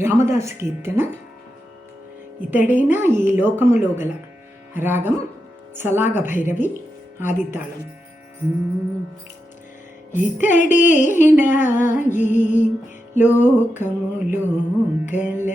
రామదాస్ కీర్తన ఇతడైనా ఈ లోకములో గల రాగం సలాగ భైరవి ఆదితాళం. ఇతడేనా ఈ లోకములో గల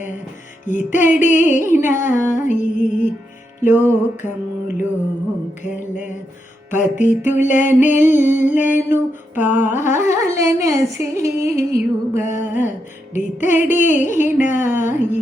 ఇతడేనా ఈ లోకములో గల పతితుల నెల్లను సేయుబడితడేనాయి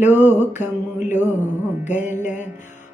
లోకములో గల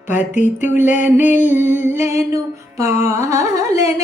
పతితుల నెల్లను పాలన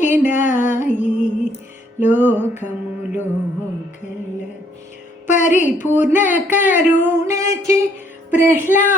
సేయుబడితడేనాయి లోకములో గల పరిపూర్ణ కరుణచే ప్రహ్లాదు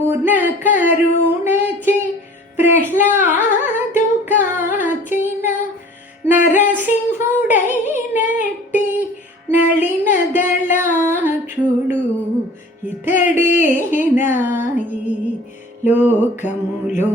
పూర్ణ కరుణచి ప్రహ్లాదు కాచిన నరసింహుడైనట్టి నళిన దళాక్షుడు ఇతడేనాయి లోకములో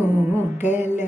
గల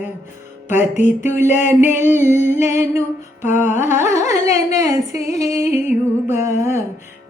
పతితుల నెల్లను పాలన సేయుబా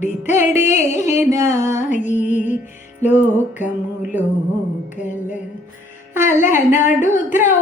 డితడేనాయి లోకములో గల అలనడు ద్రౌ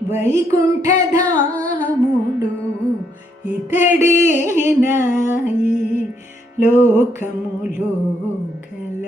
వైకుంఠధాముడు ఇతడేనాయి లోకములో గల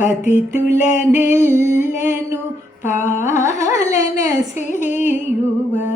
పతితుల నెల్లను పాలన సేయువా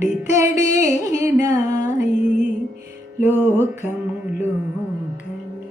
డితడేనాయి లోకములో గల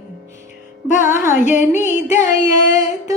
బాయని దయతో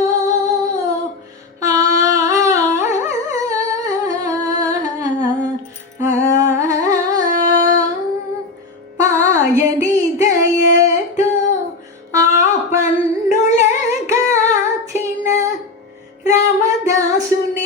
కన్నుల కాచిన రామదాసునేలు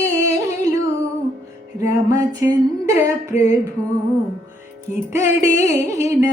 రామచంద్ర ప్రభు ఇతడేనాయి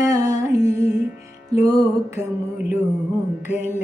లోకములో గల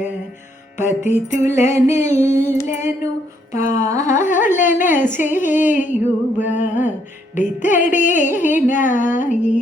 పతితుల నెల్లను పాలన సేయుబడితడేనాయి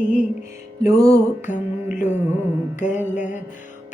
లోకములో గల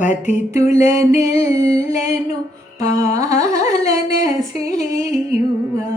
పతితుల నెల్లను పాలన సేయువా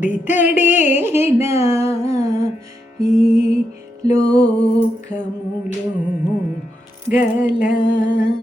డితడేనా ఈ లోకములో గల